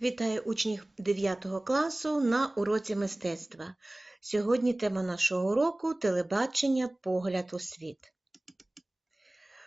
Вітаю учнів 9 класу на уроці мистецтва. Сьогодні тема нашого уроку телебачення погляд у світ.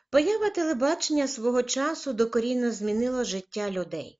Поява телебачення свого часу докорінно змінила життя людей.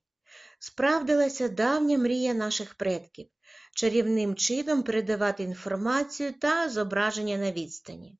Справдилася давня мрія наших предків чарівним чином передавати інформацію та зображення на відстані.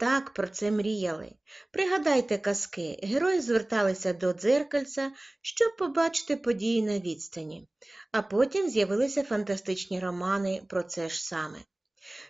Так про це мріяли. Пригадайте казки, герої зверталися до дзеркальця, щоб побачити події на відстані, а потім з'явилися фантастичні романи про це ж саме.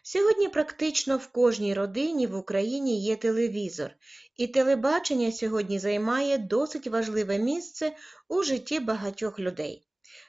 Сьогодні практично в кожній родині в Україні є телевізор, і телебачення сьогодні займає досить важливе місце у житті багатьох людей.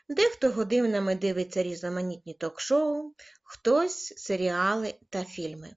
Дехто годинами дивиться різноманітні ток-шоу, хтось серіали та фільми.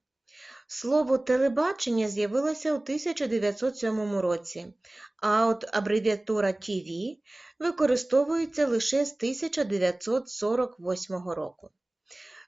Слово телебачення з'явилося у 1907 році, а от абревіатура TV використовується лише з 1948 року.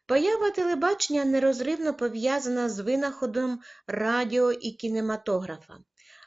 Поява телебачення нерозривно пов'язана з винаходом радіо і кінематографа.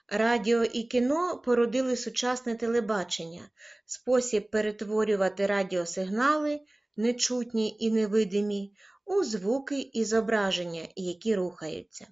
Радіо і кіно породили сучасне телебачення, спосіб перетворювати радіосигнали, нечутні і невидимі, у звуки і зображення, які рухаються.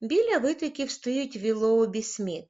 Біля витоків стоїть Вілоубі Сміт,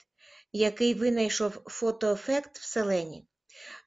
який винайшов фотоефект Вселені.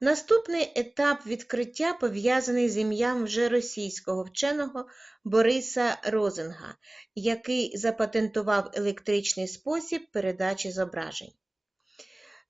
Наступний етап відкриття пов'язаний з ім'ям вже російського вченого Бориса Розинга, який запатентував електричний спосіб передачі зображень.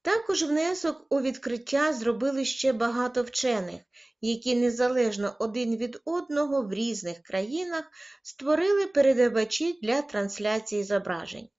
Також внесок у відкриття зробили ще багато вчених, які незалежно один від одного в різних країнах створили передавачі для трансляції зображень.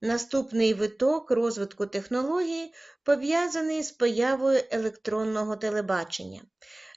Наступний виток розвитку технології пов'язаний з появою електронного телебачення.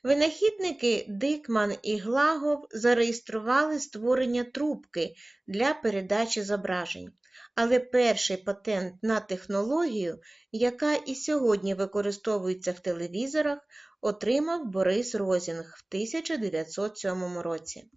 Винахідники Дикман і Глагов зареєстрували створення трубки для передачі зображень, але перший патент на технологію, яка і сьогодні використовується в телевізорах, отримав Борис Розінг в 1907 році.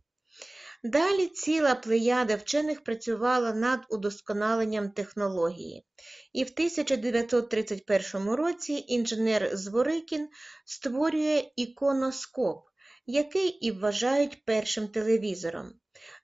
Далі ціла плеяда вчених працювала над удосконаленням технології, і в 1931 році інженер Зворикін створює іконоскоп, який і вважають першим телевізором.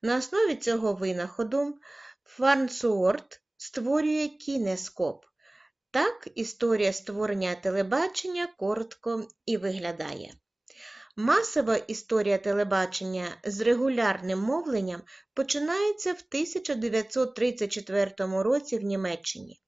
На основі цього винаходу Фарнсуорт створює кінескоп. Так історія створення телебачення коротко і виглядає. Масова історія телебачення з регулярним мовленням починається в 1934 році в Німеччині.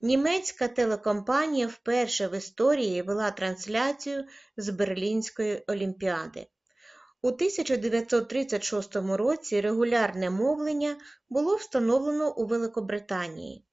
Німецька телекомпанія вперше в історії вела трансляцію з Берлінської олімпіади. У 1936 році регулярне мовлення було встановлено у Великобританії.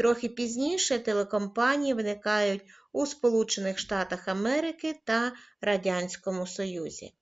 Трохи пізніше телекомпанії виникають у Сполучених Штатах Америки та Радянському Союзі.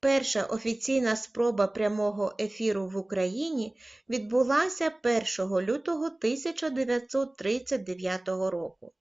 Перша офіційна спроба прямого ефіру в Україні відбулася 1 лютого 1939 року.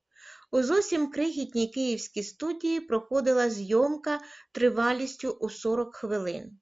У зовсім крихітній київській студії проходила зйомка тривалістю у 40 хвилин.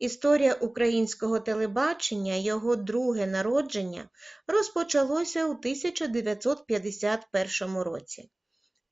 Історія українського телебачення, його друге народження, розпочалося у 1951 році.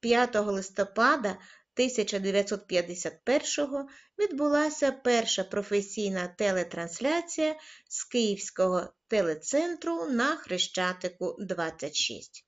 5 листопада 1951 відбулася перша професійна телетрансляція з Київського телецентру на Хрещатику 26.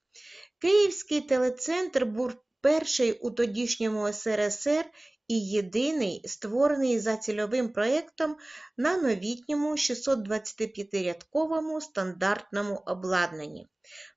Київський телецентр був перший у тодішньому СРСР і єдиний, створений за цільовим проєктом на новітньому 625-рядковому стандартному обладнанні.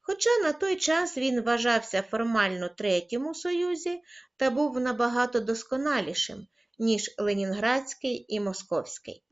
Хоча на той час він вважався формально третім у Союзі та був набагато досконалішим, ніж Ленінградський і Московський.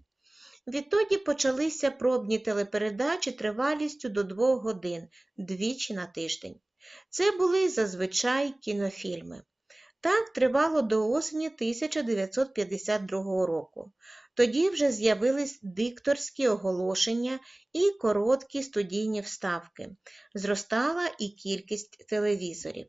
Відтоді почалися пробні телепередачі тривалістю до двох годин двічі на тиждень. Це були зазвичай кінофільми. Так тривало до осені 1952 року. Тоді вже з'явились дикторські оголошення і короткі студійні вставки. Зростала і кількість телевізорів.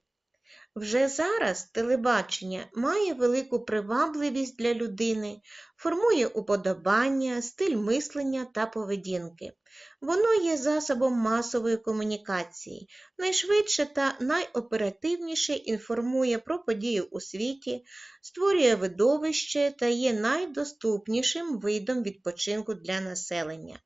Вже зараз телебачення має велику привабливість для людини, формує уподобання, стиль мислення та поведінки. Воно є засобом масової комунікації, найшвидше та найоперативніше інформує про події у світі, створює видовище та є найдоступнішим видом відпочинку для населення.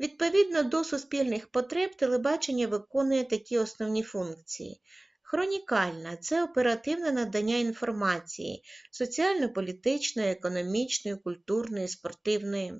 Відповідно до суспільних потреб, телебачення виконує такі основні функції. Хронікальна це оперативне надання інформації соціально-політичної, економічної, культурної, спортивної,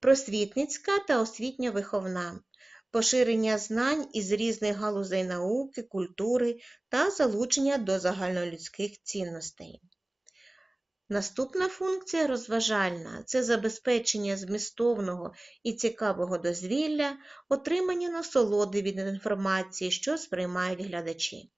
просвітницька та освітньо-виховна, поширення знань із різних галузей науки, культури та залучення до загальнолюдських цінностей. Наступна функція розважальна це забезпечення змістовного і цікавого дозвілля, отримання насолоди від інформації, що сприймають глядачі.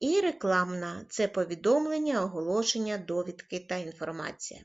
І рекламна це повідомлення, оголошення, довідки та інформація.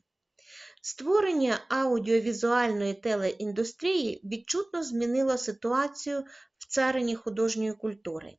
Створення аудіовізуальної телеіндустрії відчутно змінило ситуацію в царині художньої культури.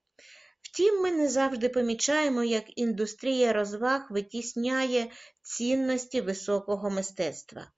Втім, ми не завжди помічаємо, як індустрія розваг витісняє цінності високого мистецтва.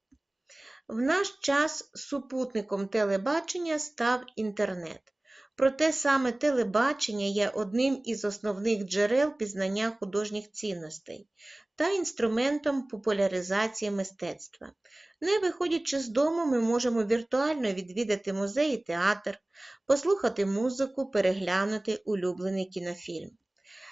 В наш час супутником телебачення став інтернет. Проте саме телебачення є одним із основних джерел пізнання художніх цінностей та інструментом популяризації мистецтва. Не виходячи з дому, ми можемо віртуально відвідати музей і театр, послухати музику, переглянути улюблений кінофільм.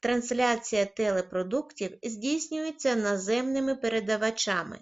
Трансляція телепродуктів здійснюється наземними передавачами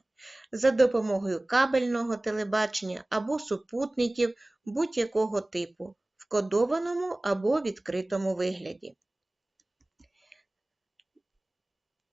за допомогою кабельного телебачення або супутників будь-якого типу в кодованому або відкритому вигляді.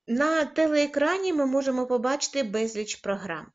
На телеекрані ми можемо побачити безліч програм.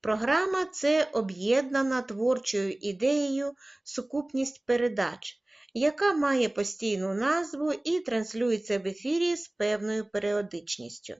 Програма це об'єднана творчою ідеєю сукупність передач, яка має постійну назву і транслюється в ефірі з певною періодичністю.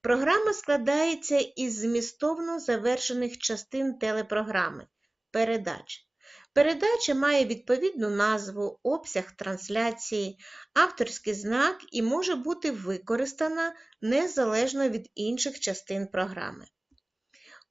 Програма складається із змістовно завершених частин телепрограми передач. Передача має відповідну назву, обсяг трансляції, авторський знак і може бути використана незалежно від інших частин програми.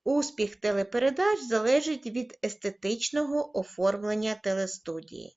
Успіх телепередач залежить від естетичного оформлення телестудії.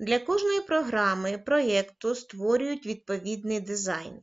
Для кожної програми проєкту створюють відповідний дизайн.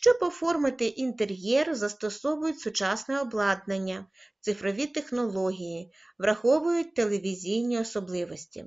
Щоб оформити інтер'єр, застосовують сучасне обладнання, цифрові технології, враховують телевізійні особливості.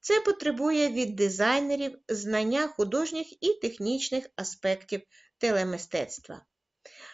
Це потребує від дизайнерів знання художніх і технічних аспектів телемистецтва.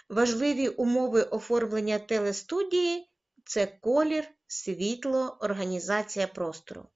Важливі умови оформлення телестудії це колір, світло, організація простору.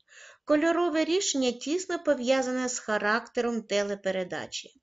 Кольорове рішення тісно пов'язане з характером телепередачі.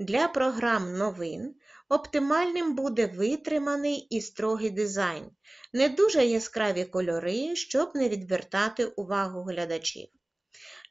Для програм новин оптимальним буде витриманий і строгий дизайн, не дуже яскраві кольори, щоб не відвертати увагу глядачів.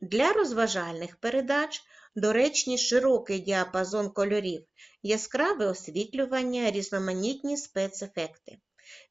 Для розважальних передач доречні широкий діапазон кольорів, яскраве освітлювання, різноманітні спецефекти.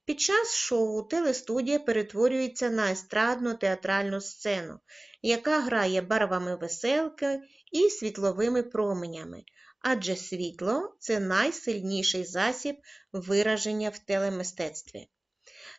Під час шоу телестудія перетворюється на естрадну театральну сцену, яка грає барвами веселки і світловими променями, адже світло це найсильніший засіб вираження в телемистецтві.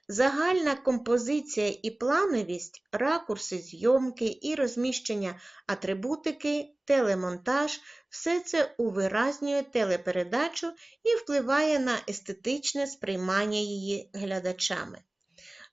Загальна композиція і плановість, ракурси зйомки і розміщення атрибутики, телемонтаж все це увиразнює телепередачу і впливає на естетичне сприймання її глядачами.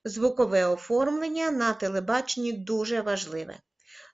Звукове оформлення на телебаченні дуже важливе.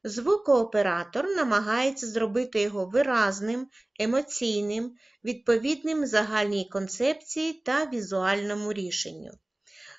Звукооператор намагається зробити його виразним, емоційним, відповідним загальній концепції та візуальному рішенню.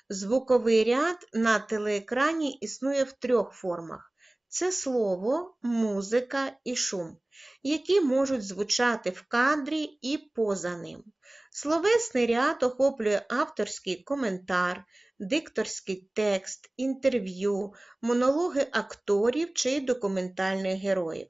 Звуковий ряд на телеекрані існує в трьох формах: це слово, музика і шум, які можуть звучати в кадрі і поза ним. Словесний ряд охоплює авторський коментар, дикторський текст, інтерв'ю, монологи акторів чи документальних героїв.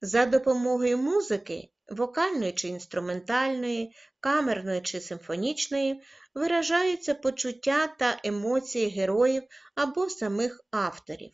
За допомогою музики, вокальної чи інструментальної, камерної чи симфонічної, виражаються почуття та емоції героїв або самих авторів.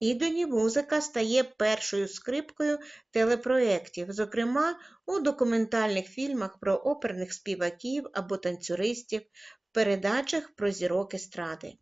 Іноді музика стає першою скрипкою телепроєктів, зокрема у документальних фільмах про оперних співаків або танцюристів, в передачах про зірок естради.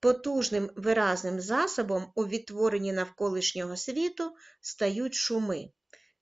Потужним виразним засобом у відтворенні навколишнього світу стають шуми.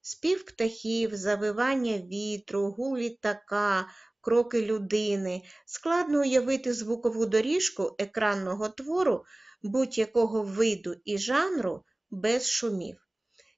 Спів птахів, завивання вітру, гул літака, кроки людини. Складно уявити звукову доріжку екранного твору будь-якого виду і жанру без шумів.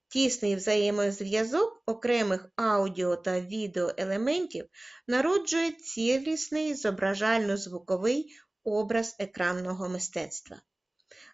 Тісний взаємозв'язок окремих аудіо та відеоелементів народжує цілісний зображально-звуковий образ екранного мистецтва.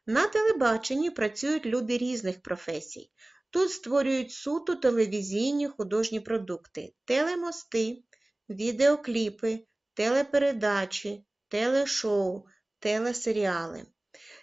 На телебаченні працюють люди різних професій. Тут створюють суто телевізійні художні продукти, телемости, відеокліпи, телепередачі, телешоу, телесеріали.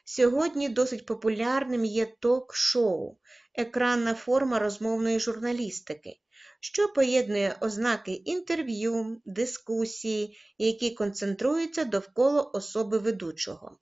Сьогодні досить популярним є ток-шоу, екранна форма розмовної журналістики, що поєднує ознаки інтерв'ю, дискусії, які концентруються довкола особи ведучого.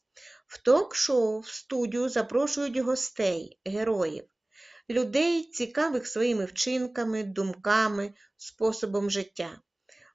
В ток-шоу в студію запрошують гостей, героїв, людей, цікавих своїми вчинками, думками, способом життя.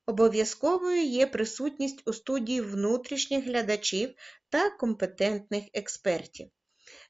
Обов'язковою є присутність у студії внутрішніх глядачів та компетентних експертів.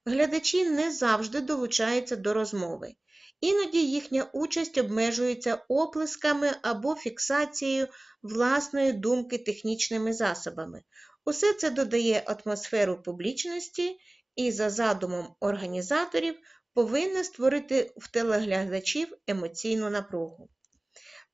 Глядачі не завжди долучаються до розмови. Іноді їхня участь обмежується оплесками або фіксацією власної думки технічними засобами. Усе це додає атмосферу публічності і, за задумом організаторів, повинна створити в телеглядачів емоційну напругу.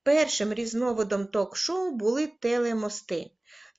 Першим різновидом ток-шоу були телемости.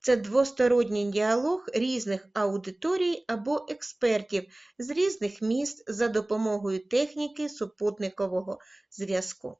Це двосторонній діалог різних аудиторій або експертів з різних міст за допомогою техніки супутникового зв'язку.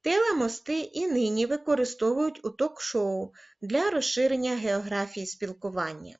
Телемости і нині використовують у ток-шоу для розширення географії спілкування.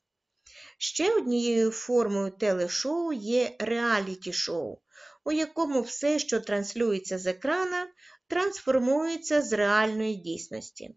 Ще однією формою телешоу є реаліті-шоу, у якому все, що транслюється з екрана, трансформується з реальної дійсності.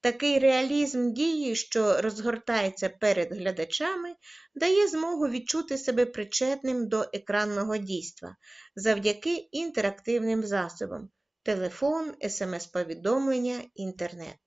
Такий реалізм дії, що розгортається перед глядачами, дає змогу відчути себе причетним до екранного дійства завдяки інтерактивним засобам телефон, смс-повідомлення, інтернет.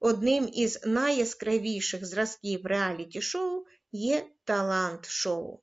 Одним із найяскравіших зразків реаліті-шоу є талант-шоу.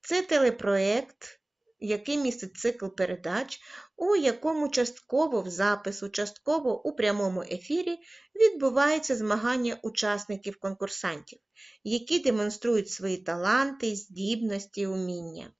Це телепроект, який містить цикл передач, у якому частково в запису, частково у прямому ефірі відбувається змагання учасників-конкурсантів, які демонструють свої таланти, здібності, уміння.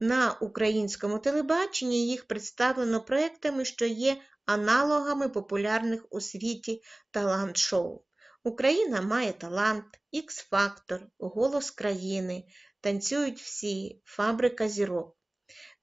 На українському телебаченні їх представлено проектами, що є аналогами популярних у світі талант-шоу. Україна має талант, Ікс-фактор, Голос країни, танцюють всі, фабрика зірок.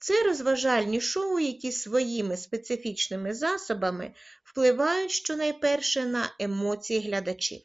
Це розважальні шоу, які своїми специфічними засобами впливають щонайперше на емоції глядачів.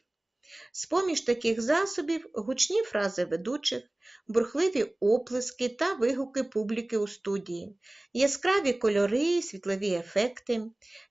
З-поміж таких засобів гучні фрази ведучих, бурхливі оплески та вигуки публіки у студії, яскраві кольори, світлові ефекти,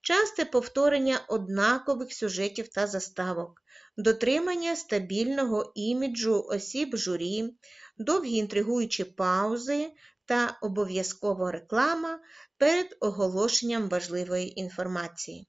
часте повторення однакових сюжетів та заставок, дотримання стабільного іміджу осіб журі, довгі інтригуючі паузи та обов'язкова реклама перед оголошенням важливої інформації.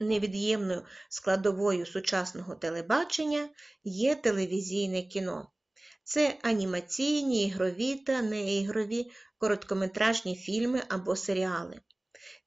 Невід'ємною складовою сучасного телебачення є телевізійне кіно. Це анімаційні, ігрові та неігрові короткометражні фільми або серіали.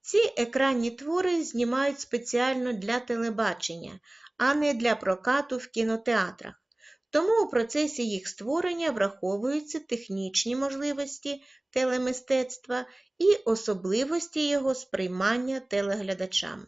Ці екранні твори знімають спеціально для телебачення, а не для прокату в кінотеатрах. Тому у процесі їх створення враховуються технічні можливості телемистецтва і особливості його сприймання телеглядачами.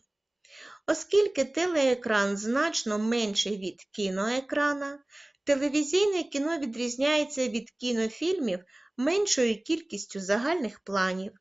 Оскільки телеекран значно менший від кіноекрана, телевізійне кіно відрізняється від кінофільмів меншою кількістю загальних планів,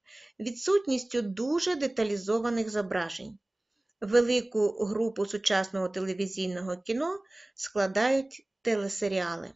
відсутністю дуже деталізованих зображень. Велику групу сучасного телевізійного кіно складають телесеріали.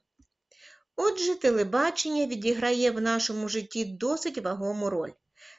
Отже, телебачення відіграє в нашому житті досить вагому роль.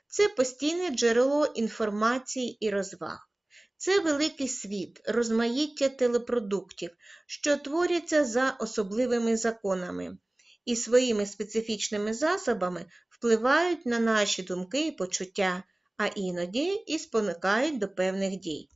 Це постійне джерело інформації і розваг. Це великий світ, розмаїття телепродуктів, що творяться за особливими законами, і своїми специфічними засобами впливають на наші думки і почуття, а іноді і спонукають до певних дій.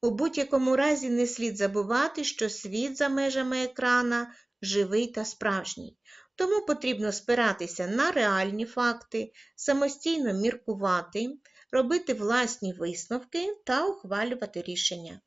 У будь-якому разі не слід забувати, що світ за межами екрана живий та справжній, тому потрібно спиратися на реальні факти, самостійно міркувати, робити власні висновки та ухвалювати рішення.